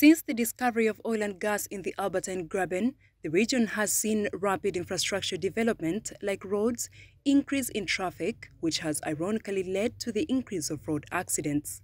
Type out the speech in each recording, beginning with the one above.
Since the discovery of oil and gas in the Albertine Graben, the region has seen rapid infrastructure development like roads, increase in traffic, which has ironically led to the increase of road accidents.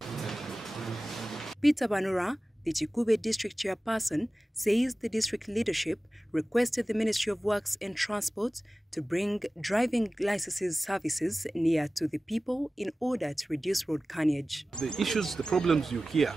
Peter Banura, the Kikuube district chairperson, says the district leadership requested the Ministry of Works and Transport to bring driving licenses services near to the people in order to reduce road carnage. The issues, the problems you hear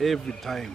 every time,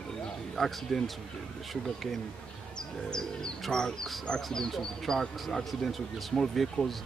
the accidents with the, sugarcane uh, trucks, accidents with the trucks, accidents with the small vehicles,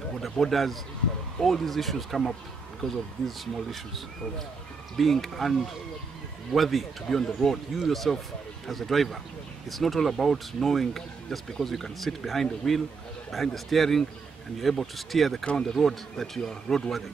the boda bodas, all these issues come up because of these small issues of being unworthy to be on the road. You yourself, as a driver, it's not all about knowing just because you can sit behind the wheel, behind the steering, and you're able to steer the car on the road that you are roadworthy.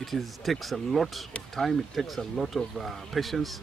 It is, takes a lot of time, it takes a lot of uh, patience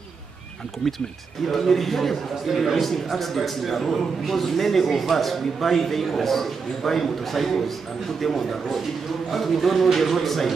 and commitment. Reducing accidents in the road because many of us, we buy vehicles, we buy motorcycles and put them on the road, but we don't know the road signs.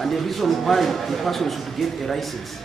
And the reason why the person should get a license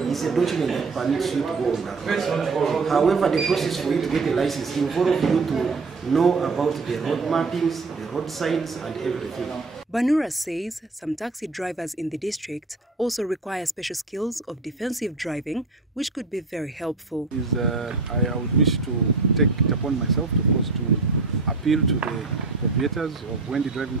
is a document that permits you to go on the road. However, the process for you to get a license involves you to know about the road mappings, the road signs and everything. Banura says some taxi drivers in the district also require special skills of defensive driving, which could be very helpful. Is, uh, I, would wish to take it upon myself, of course, to appeal to the proprietors of Wendy Driving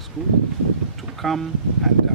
School to come and uh,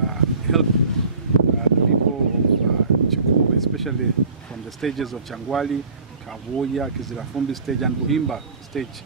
help uh, the people of uh, Kikuube, especially from the stages of Kyangwali, Kabwoya, Kizirafumbi stage and Buhimba stage.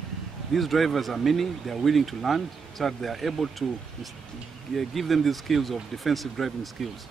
These drivers are many, they are willing to learn, so that they are able to give them these skills of defensive driving skills.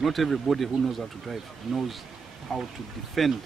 Not everybody who knows how to drive knows how to defend,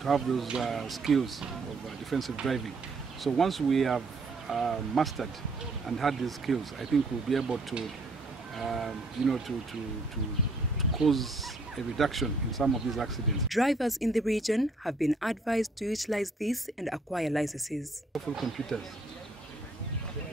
to have those uh, skills of uh, defensive driving. So once we have uh, mastered and had these skills, I think we'll be able to, you know, to, to, to cause a reduction in some of these accidents. Drivers in the region have been advised to utilize this and acquire licenses. Full computers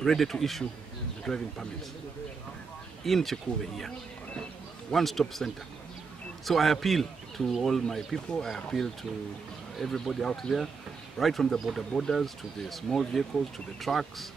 ready to issue the driving permits in Kikuube here, one-stop center. So I appeal to all my people, I appeal to everybody out there, right from the boda bodas to the small vehicles, to the trucks,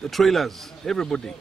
the trailers, everybody.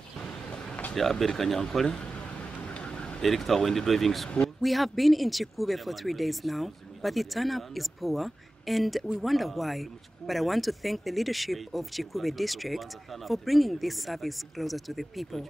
We have been in Kikuube for three days now, but the turn-up is poor and we wonder why. But I want to thank the leadership of Kikuube district for bringing this service closer to the people.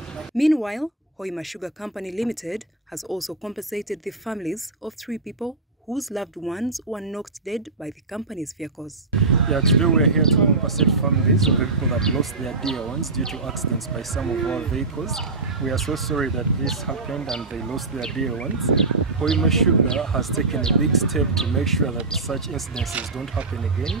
Meanwhile, Hoima Sugar Company Limited has also compensated the families of three people whose loved ones were knocked dead by the company's vehicles. Yeah, today we're here to compensate families of the people that lost their dear ones due to accidents by some of our vehicles. We are so sorry that this happened and they lost their dear ones. Hoima Sugar has taken a big step to make sure that such incidences don't happen again.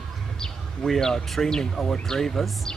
We are training our drivers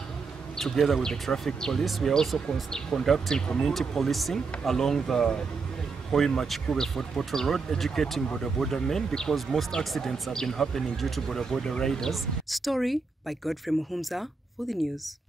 together with the traffic police. We are also con conducting community policing along the Hoima Kikuube Fort Portal Road, educating boda boda men because most accidents have been happening due to boda boda riders. Story by Godfrey Muhumza for the news.